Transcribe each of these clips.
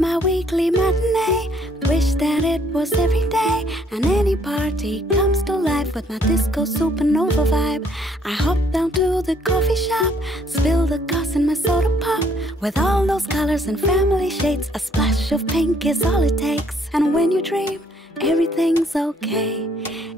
my weekly matinee. Wish that it was every day. And any party comes to life with my disco supernova vibe. I hop down to the coffee shop, spill the goss in my soda pop. With all those colors and family shades, a splash of pink is all it takes. And when you dream, everything's okay.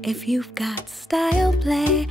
If you've got style play,